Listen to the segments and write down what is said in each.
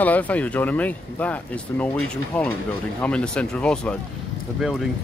Hello, thank you for joining me. That is the Norwegian Parliament building. I'm in the centre of Oslo. The building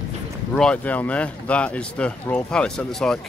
right down there, that is the Royal Palace. That looks like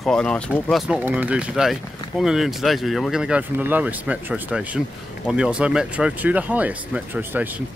quite a nice walk, but that's not what I'm going to do today. What I'm going to do in today's video, we're going to go from the lowest metro station on the Oslo Metro to the highest metro station.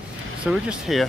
So we're just here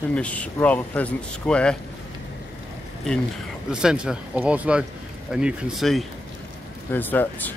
in this rather pleasant square in the centre of Oslo, and you can see there's that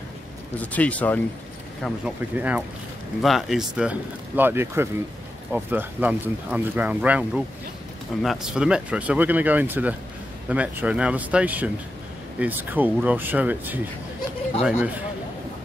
there's a T sign. The camera's not picking it out. And that is the like the equivalent of the London Underground roundel, and that's for the metro. So we're going to go into the the metro now. The station is called, I'll show it to you, the name of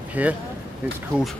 here, it's called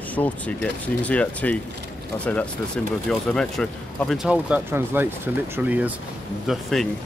Stortinget, so you can see that T, I'll say that's the symbol of the Oslo Metro. I've been told that translates to literally as the thing.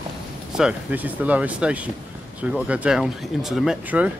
So this is the lowest station, so we've got to go down into the metro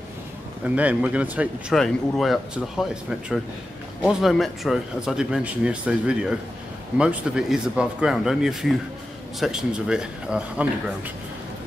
and then we're going to take the train all the way up to the highest metro. Oslo Metro, as I did mention in yesterday's video, most of it is above ground, only a few sections of it are underground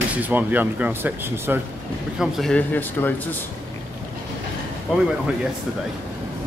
this is one of the underground sections. So we come to here, the escalators. When we went on it yesterday,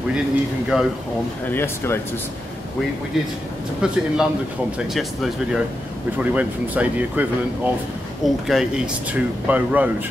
we didn't even go on any escalators. We, we did, to put it in London context, yesterday's video, we probably went from, say, the equivalent of Aldgate East to Bow Road.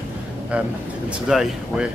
Um, and today we're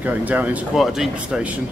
going down into quite a deep station.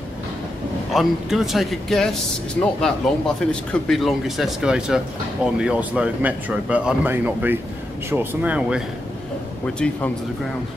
I'm going to take a guess, it's not that long, but I think this could be the longest escalator on the Oslo Metro, but I may not be sure. So now we're we're deep under the ground.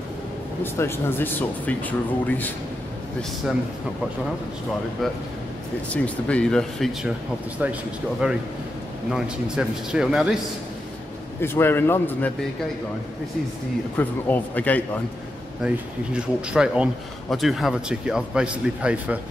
This station has this sort of feature of all these, this, um, not quite sure how to describe it, but it seems to be the feature of the station. It's got a very 1970s feel. Now this is where in London there'd be a gate line. This is the equivalent of a gate line. They, you can just walk straight on. I do have a ticket. I've basically paid for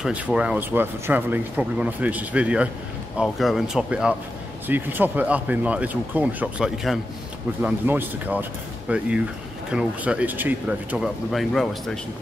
24 hours worth of travelling. Probably when I finish this video, I'll go and top it up. So you can top it up in like little corner shops like you can with London Oyster card, but you can also, it's cheaper if you top it up at the main railway station.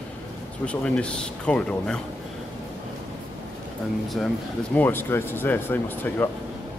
So we're sort of in this corridor now. And um, there's more escalators there, so they must take you up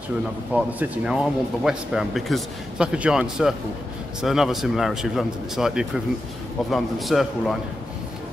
to another part of the city. Now I want the westbound because it's like a giant circle. So another similarity of London, it's like the equivalent of London Circle Line.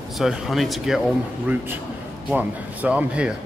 So I need to get on Route 1. So I'm here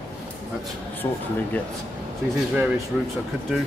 at Sortlige. So these are various routes I could do.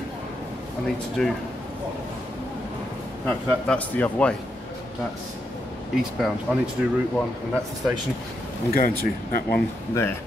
I need to do no, that, that's the other way. That's eastbound. I need to do route one, and that's the station I'm going to. That one there.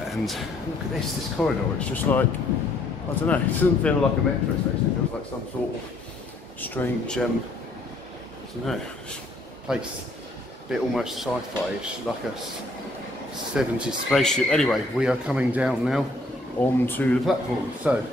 And look at this, this corridor. It's just like, I don't know, it doesn't feel like a metro station. It feels like some sort of strange, um, I don't know, place. A bit almost sci-fi-ish, like a 70s spaceship. Anyway, we are coming down now onto the platform. So,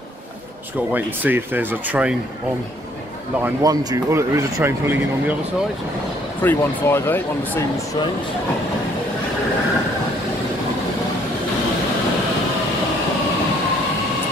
just got to wait and see if there's a train on line 1 due. Oh, there is a train pulling in on the other side. 3158, one of the Siemens trains.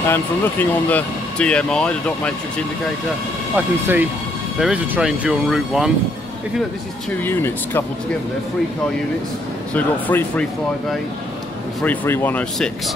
And from looking on the DMI, the dot matrix indicator, I can see there is a train due on Route 1. If you look, this is two units coupled together. They're three car units. So we've got 3358 and 33106.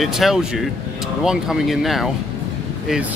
It tells you the one coming in now is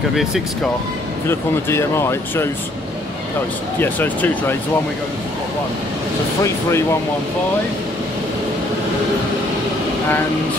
going to be a six car If you look on the DMI, it shows, oh, it's, yeah, shows two trains. The one we're going to one. So 33115, and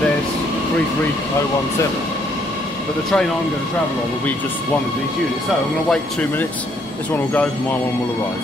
there's 33017. But the train I'm going to travel on will be just one of these units. So I'm going to wait two minutes. This one will go, my one will arrive.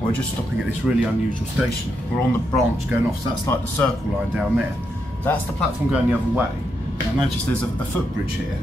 We're just stopping at this really unusual station. We're on the branch going off, so that's like the circle line down there. That's the platform going the other way. I noticed there's a, a footbridge here,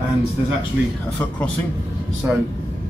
and there's actually a foot crossing, so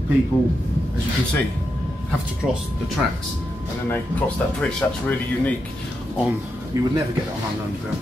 people, as you can see, have to cross the tracks, and then they cross that bridge. That's really unique. On you would never get that on underground.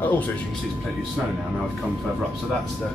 Uh, also, as you can see, there's plenty of snow now. Now I've come further up, so that's the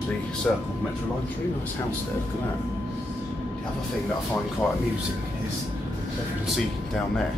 the circle metro line. It's really nice house there. Look at that The other thing that I find quite amusing is, if you can see down there,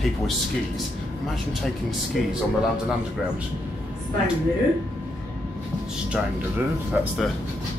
people with skis. Imagine taking skis on the London Underground. Spanglerud. Strangeloo, that's the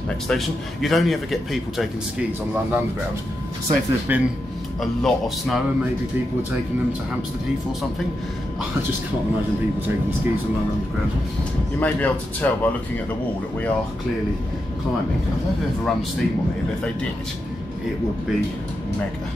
next station. You'd only ever get people taking skis on the London Underground. Say if there'd been a lot of snow and maybe people were taking them to Hampstead Heath or something. I just can't imagine people taking skis on the London Underground. You may be able to tell by looking at the wall that we are clearly climbing. I don't know if they ever run steam on here, but if they did, it would be mega.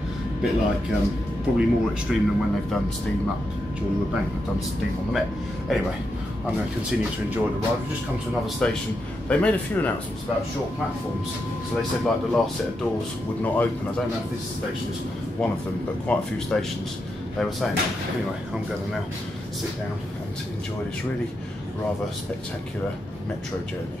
A bit like, um, probably more extreme than when they've done steam up Chorleywood Bank, they've done steam on the Met. Anyway, I'm going to continue to enjoy the ride. We've just come to another station. They made a few announcements about short platforms. So they said like the last set of doors would not open. I don't know if this station is one of them, but quite a few stations they were saying. Anyway, I'm going to now sit down and enjoy this really rather spectacular metro journey.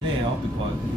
Yeah, I'll be quiet.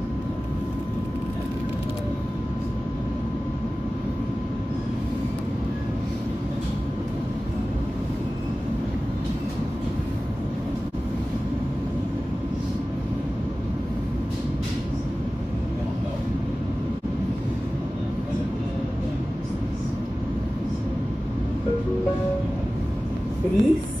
Ris.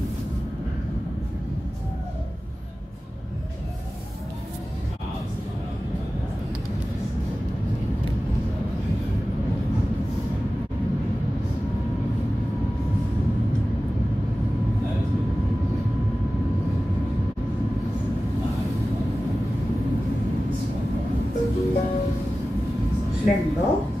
esplendor.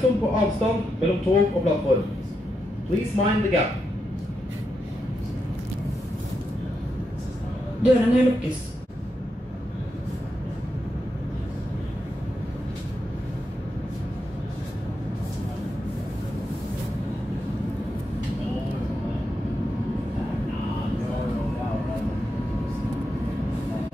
Oppmerksom på avstand mellom tog og plattform. Please mind the gap. Dørene lukkes.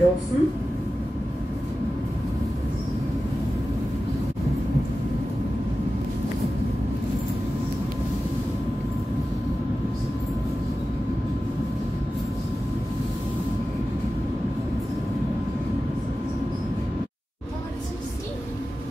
Well,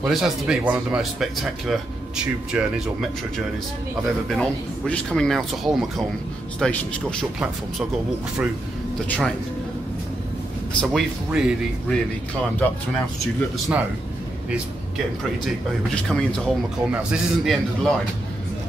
this has to be one of the most spectacular tube journeys or metro journeys I've ever been on. We're just coming now to Holmenkollen station. It's got a short platform, so I've got to walk through the train. So we've really, really climbed up to an altitude. Look, the snow is getting pretty deep. Oh, we're just coming into Holmenkollen now. So this isn't the end of the line.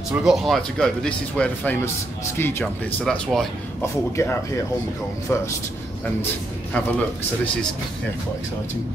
So we've got higher to go, but this is where the famous ski jump is. So that's why I thought we'd get out here at Holmenkollen first and have a look. So this is yeah, quite exciting.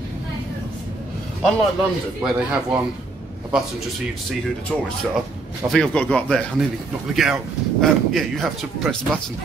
Unlike London, where they have one a button just for you to see who the tourists are, I think I've got to go up there. I'm nearly not going to get out. Um, yeah, you have to press the button.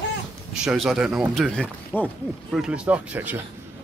Shows I don't know what I'm doing here. Whoa, ooh, brutalist architecture,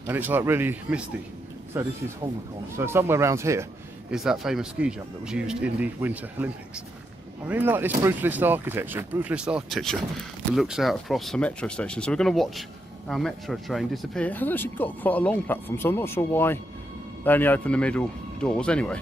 and it's like really misty. So this is Holmenkollen. So somewhere around here is that famous ski jump that was used in the Winter Olympics. I really like this brutalist architecture. Brutalist architecture that looks out across the metro station. So we're going to watch our metro train disappear. It has actually got quite a long platform, so I'm not sure why they only open the middle doors anyway.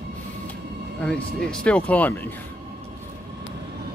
And it's it's still climbing.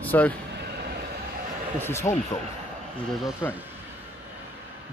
So this is Hong Kong. Train.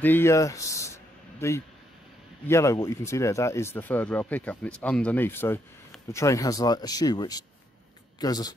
The uh, the yellow what you can see there, that is the third rail pickup and it's underneath. So the train has like a shoe which goes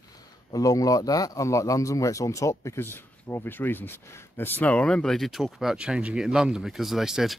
along like that, unlike London where it's on top because for obvious reasons. There's snow. I remember they did talk about changing it in London because they said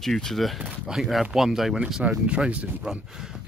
due to the, I think they had one day when it snowed and the trains didn't run.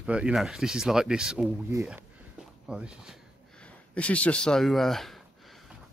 But you know, this is like this all year. Oh, this is, this is just so, uh,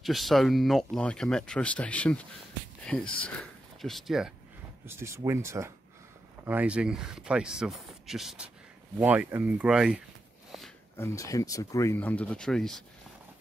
just so not like a metro station. It's just, yeah, just this winter amazing place of just white and grey and hints of green under the trees.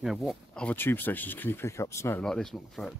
You know, what other tube stations can you pick up snow like this? Not throw it,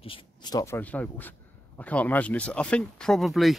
just start throwing snowballs. I can't imagine this. I think probably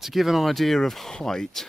to give an idea of height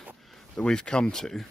that we've come to.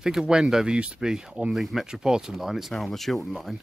Think of Wendover used to be on the Metropolitan line. It's now on the Chiltern line.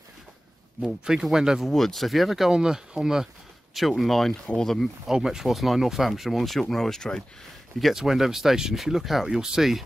Well, think of Wendover Woods. So if you ever go on the on the Chiltern line or the old Metropolitan line North Hampshire on the Chiltern Rowers Trade, you get to Wendover Station. If you look out, you'll see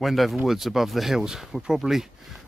Wendover Woods above the hills. We're probably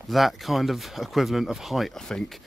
that kind of equivalent of height, I think.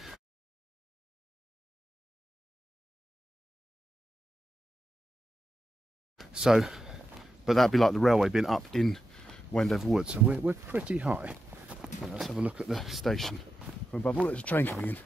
So, but that'd be like the railway being up in Wendover Woods. So we're, we're pretty high. Let's have a look at the station from above. Oh, there's a train coming in.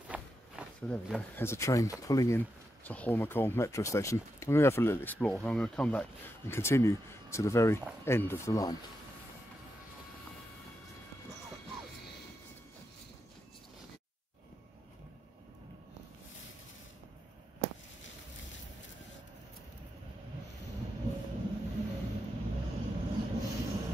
So there we go. There's a train pulling in to Holmenkollen metro station. I'm going to go for a little explore. I'm going to come back and continue to the very end of the line.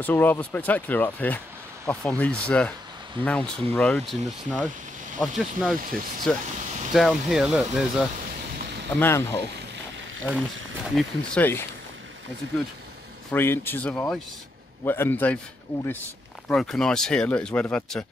It's all rather spectacular up here, up on these uh, mountain roads in the snow. I've just noticed that down here, look, there's a, a manhole, and you can see There's a good three inches of ice, and they've all this broken ice here. Look, is where they've had to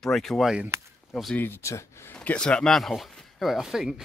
break away, and obviously needed to get to that manhole. Anyway, I think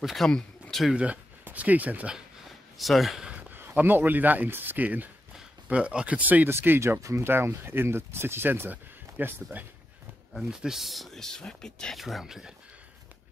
we've come to the ski centre. So I'm not really that into skiing, but I could see the ski jump from down in the city centre yesterday, and this is a bit dead around here.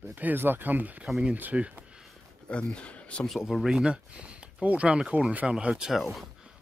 But it appears like I'm coming into um, some sort of arena. If I walked around the corner and found a hotel,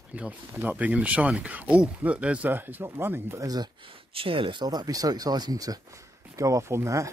I think I'd like being in The Shining. Oh, look, there's a, it's not running, but there's a chairlift. Oh, that'd be so exciting to go up on that.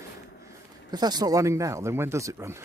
If that's not running now, then when does it run?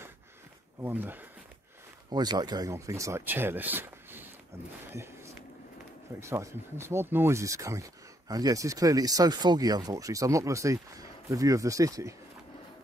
I wonder. I always like going on things like chairlifts. And yeah, very exciting. Some odd noises coming. And yes, it's clearly, it's so foggy, unfortunately, so I'm not going to see the view of the city.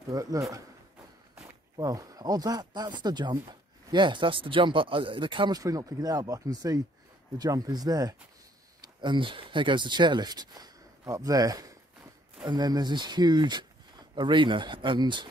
But look, well, oh, that that's the jump. Yes, that's the jump. I, the camera's probably not picking it out, but I can see the jump is there. And there goes the chairlift up there. And then there's this huge arena, and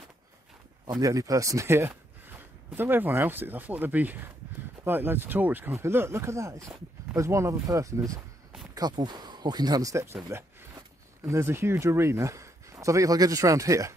I'm the only person here. I don't know where everyone else is. I thought there'd be like loads of tourists coming. Look, look at that. It's, there's one other person. There's a couple walking down the steps over there. And there's a huge arena. So I think if I go just round here,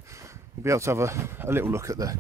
we'll be able to have a, a little look at the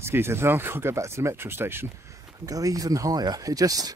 ski centre. Then I'll go back to the metro station and go even higher. It just,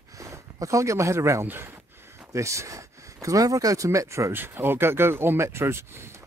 I can't get my head around this. Because whenever I go to metros, or go, go on metros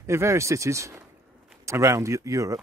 in various cities around Europe,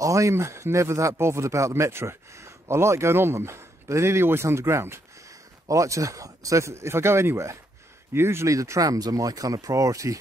I'm never that bothered about the metro. I like going on them, but they're nearly always underground. I like to, so if, if I go anywhere, usually the trams are my kind of priority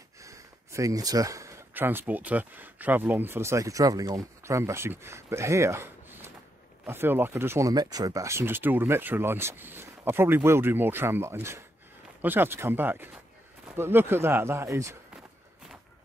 thing to transport to travel on for the sake of travelling on, tram bashing. But here, I feel like I just want a metro bash and just do all the metro lines. I probably will do more tram lines. I just have to come back. But look at that, that is,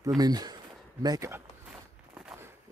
mean, mega.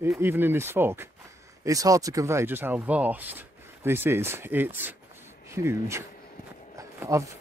Even in this fog, it's hard to convey just how vast this is. It's huge. I've,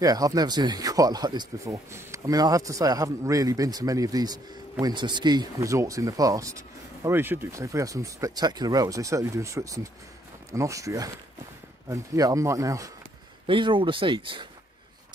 yeah, I've never seen anything quite like this before. I mean, I have to say, I haven't really been to many of these winter ski resorts in the past. I really should do, because they have some spectacular railways. They certainly do in Switzerland and Austria. And yeah, I'm right now. These are all the seats,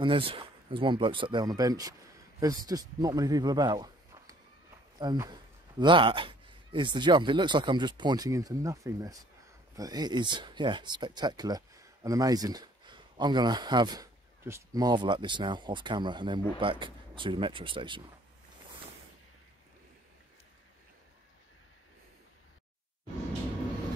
and there's there's one bloke sat there on the bench. There's just not many people about, and that is the jump. It looks like I'm just pointing into nothingness, but it is yeah spectacular and amazing. I'm gonna have just marvel at this now off camera, and then walk back to the metro station.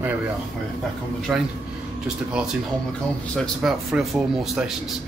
There we are, we're back on the train, just departing Holmenkollen. So it's about three or four more stations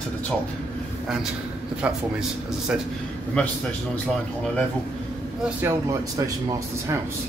to the top. And the platform is, as I said, the most stations on this line on a level. That's the old like station master's house.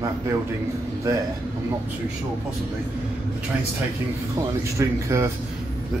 That building there, I'm not too sure, possibly. The train's taking quite an extreme curve.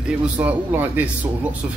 It was like all like this, sort of lots of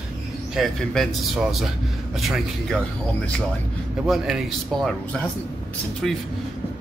hairpin bends as far as a, a train can go on this line. There weren't any spirals. There hasn't, since we've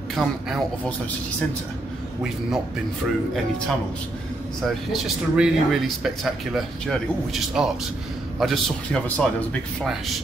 come out of Oslo city centre, we've not been through any tunnels. So it's just a really, really spectacular journey. Oh, we just arced. I just saw the other side, there was a big flash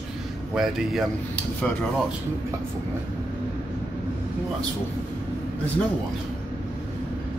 where the, um, the third rail arch, platform there. Oh, that's full. There's another one.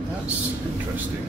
That's interesting.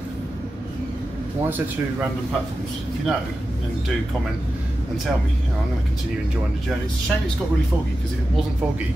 Why is there two random platforms? If you know, then do comment and tell me. You know, I'm going to continue enjoying the journey. It's a shame it's got really foggy because if it wasn't foggy,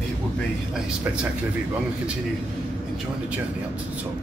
it would be a spectacular view. But I'm going to continue enjoying the journey up to the top.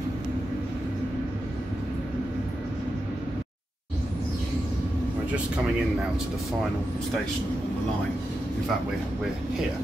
We're just coming in now to the final station on the line. In fact, we're we're here,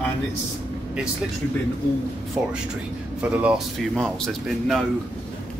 and it's it's literally been all forestry for the last few miles. There's been no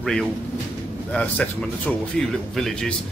real uh, settlement at all. A few little villages.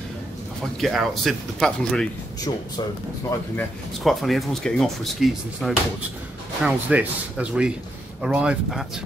If I can get out, see the platform's really short, so it's not open there. It's quite funny. Everyone's getting off with skis and snowboards. How's this? As we arrive at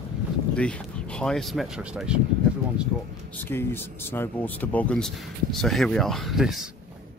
the highest metro station. Everyone's got skis, snowboards, toboggans. So here we are. This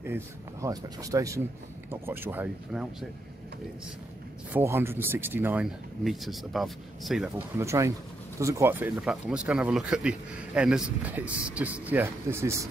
is the highest metro station. Not quite sure how you pronounce it. It's 469 metres above sea level, and the train doesn't quite fit in the platform. Let's go and have a look at the end. There's, it's just, yeah, this is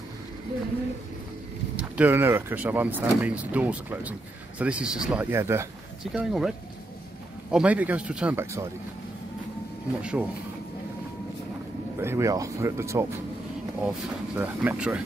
Dørene lukkes, I understand means doors are closing. So this is just like, yeah, the, is it going already? Oh, maybe it goes to a turnback siding. I'm not sure. But here we are, we're at the top of the metro.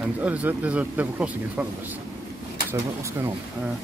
And oh, there's, a, there's a level crossing in front of us. So what, what's going on? Uh,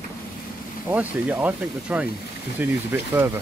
oh, I see. Yeah, I think the train continues a bit further.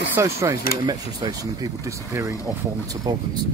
It's so strange being at a metro station and people disappearing off on toboggans.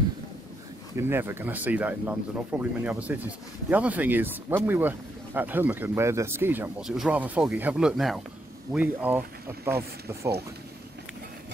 You're never going to see that in London or probably many other cities. The other thing is, when we were at Holmenkollen where the ski jump was, it was rather foggy. Have a look now. We are above the fog.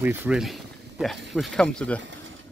We've really, yeah, we've come to the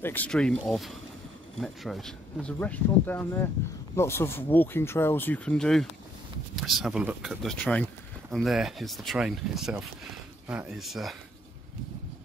extreme of metros. There's a restaurant down there, lots of walking trails you can do. Let's have a look at the train, and there is the train itself. That is, uh,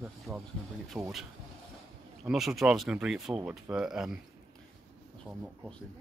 the driver's going to bring it forward. I'm not sure the driver's going to bring it forward, but um, that's why I'm not crossing.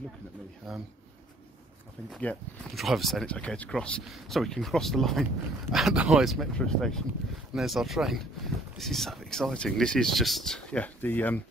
Looking at me. Um, I think, yeah, the driver's saying it's okay to cross. So we can cross the line at the highest metro station, and there's our train. This is so exciting. This is just, yeah, the, um,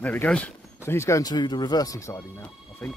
there he goes. So he's going to the reversing siding now, I think.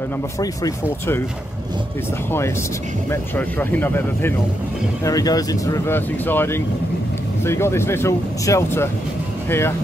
So number 3342 is the highest metro train I've ever been on. There he goes into the reversing siding. So you've got this little shelter here,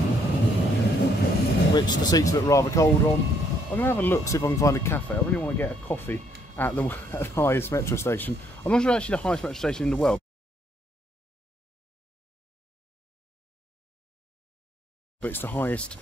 which the seats look rather cold on. I'm going to have a look, see if I can find a cafe. I really want to get a coffee at the, at the highest metro station. I'm not sure actually the highest metro station in the world. But it's the highest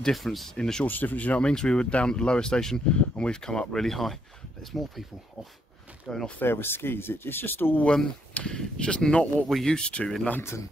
difference in the shortest difference, you know what I mean? So we were down at the lower station and we've come up really high. There's more people off going off there with skis. It, it's just all, um, it's just not what we're used to in London.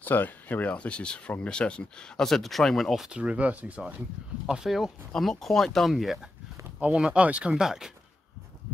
So here we are. This is Frognerseteren. As I said, the train went off to the reversing siding. I feel I'm not quite done yet. I want to. Oh, it's coming back.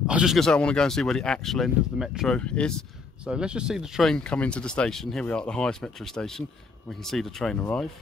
I was just going to say I want to go and see where the actual end of the metro is. So let's just see the train come into the station. Here we are at the highest metro station. We can see the train arrive.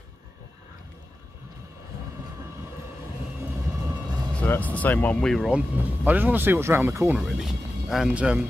So that's the same one we were on. I just want to see what's around the corner really, and um,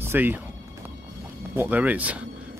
see what there is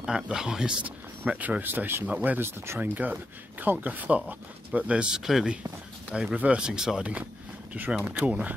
at the highest metro station. Like, where does the train go? Can't go far, but there's clearly a reversing siding just round the corner.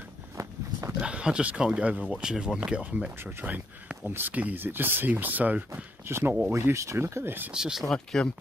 I just can't get over watching everyone get off a metro train on skis. It just seems so, just not what we're used to. Look at this. It's just like um,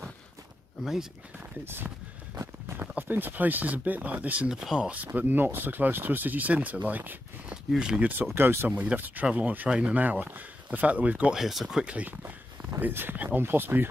amazing. It's. I've been to places a bit like this in the past, but not so close to a city centre. Like usually, you'd sort of go somewhere, you'd have to travel on a train an hour. The fact that we've got here so quickly it's on possibly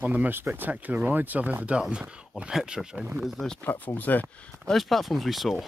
one of the most spectacular rides I've ever done on a metro train. There's those platforms there. Those platforms we saw,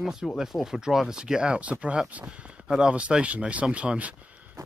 that must be what they're for, for drivers to get out. So perhaps at other stations they sometimes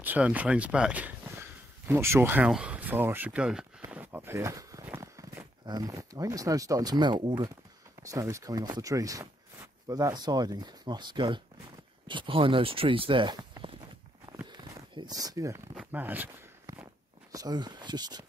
turn trains back. I'm not sure how far I should go up here. Um, I think the snow's starting to melt, all the snow is coming off the trees. But that siding must go just behind those trees there. It's, yeah, mad. So just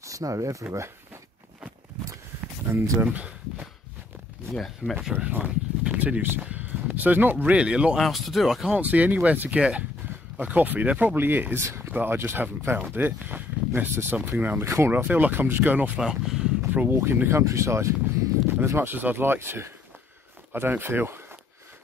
snow everywhere. And um, yeah, the metro line continues. So there's not really a lot else to do. I can't see anywhere to get a coffee. There probably is, but I just haven't found it. Unless there's something around the corner. I feel like I'm just going off now for a walk in the countryside. And as much as I'd like to, I don't feel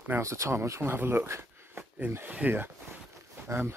now's the time. I just want to have a look in here um,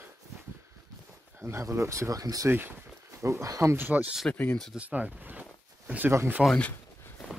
and have a look, see if I can see Oh, I'm just like slipping into the snow and see if I can find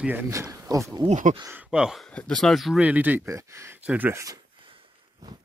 the end of. Ooh, well, the snow's really deep here. It's in a drift.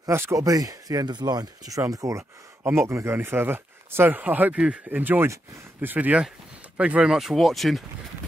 That's got to be the end of the line, just round the corner. I'm not going to go any further. So I hope you enjoyed this video. Thank you very much for watching.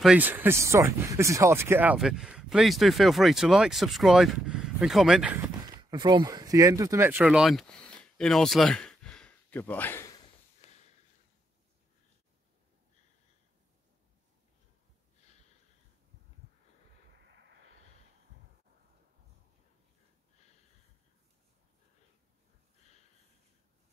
Please, this, sorry, this is hard to get out of it. Please do feel free to like, subscribe and comment. And from the end of the metro line in Oslo, goodbye.